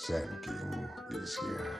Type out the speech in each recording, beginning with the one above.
Sand King is here.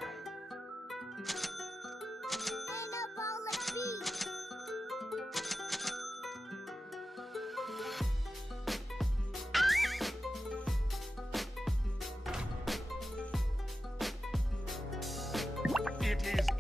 It is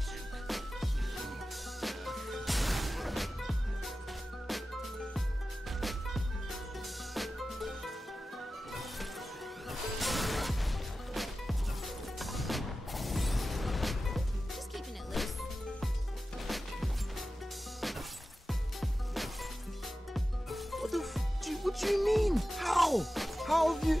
do you, what do you mean? How? How have you?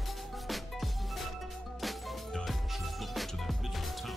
Dire should look to their middle tower.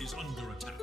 Is under attack.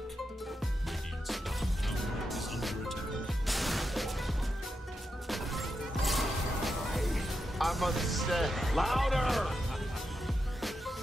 Radiant's bottom tower is under attack. I'm upset. Louder!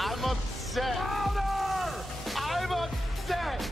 I'm upset. Louder! I'm upset.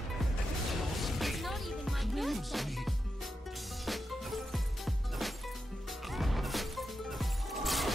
It's not even my birthday.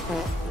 Level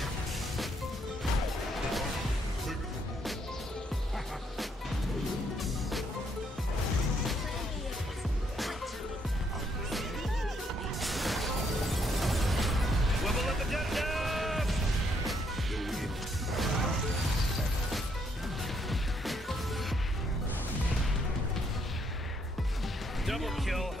Double kill.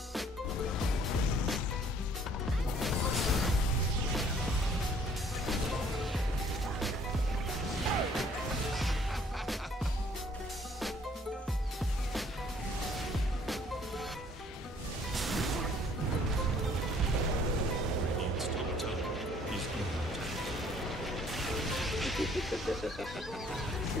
Oh,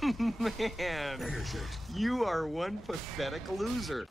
Man, you are one pathetic loser.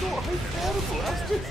no, how terrible! That's just,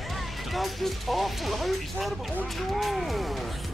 that's just awful! How terrible! Oh no!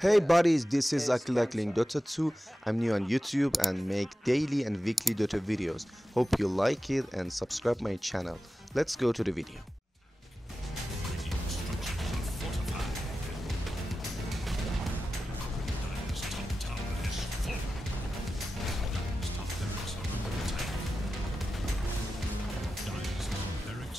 Hey buddies, this is Ugly Duckling Dota 2. I'm new on YouTube and make daily and weekly Dota videos. Hope you like it and subscribe my channel. Let's go to the video.